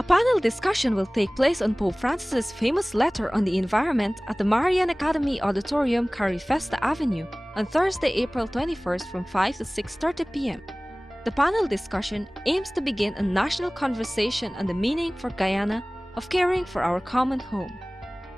A panel discussion will take place on Pope Francis's famous letter on the environment at the Marian Academy Auditorium, Carifesta Avenue, on Thursday, April 21st from 5 to 6:30 p.m. The panel discussion aims to begin a national conversation on the meaning for Guyana of caring for our common home.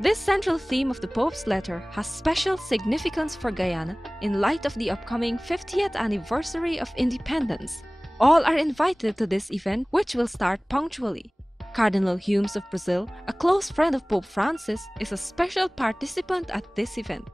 This central theme of the Pope's letter has special significance for Guyana in light of the upcoming 50th anniversary of independence. All are invited to this event, which will start punctually. Cardinal Hummes of Brazil, a close friend of Pope Francis, is a special participant at this event.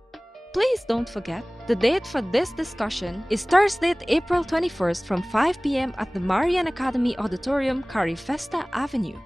Please don't forget, the date for this discussion is Thursday, April 21st from 5 p.m. at the Marian Academy Auditorium, Carifesta Avenue.